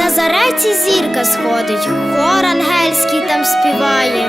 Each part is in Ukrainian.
небесниці зірка сходить, хор ангельський там співає.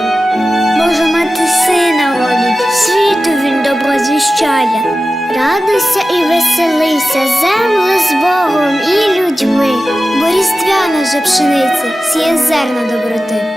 Божа мати сина родить, світу він добро звіщає. Радуйся і веселися, земле з Богом і людьми, бо різдвяна же пшениця сіє зерна доброти.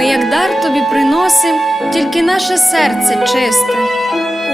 Ми, як дар тобі приносим, тільки наше серце чисте.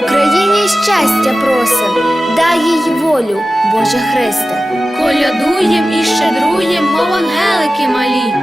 Україні щастя просим, дай їй волю, Боже Христе. Колядуєм і щедруєм, мов ангелики малі.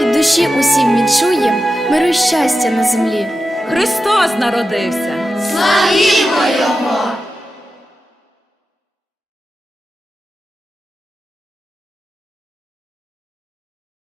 Від душі усім відчуєм миру й щастя на землі. Христос народився. Славімо Його!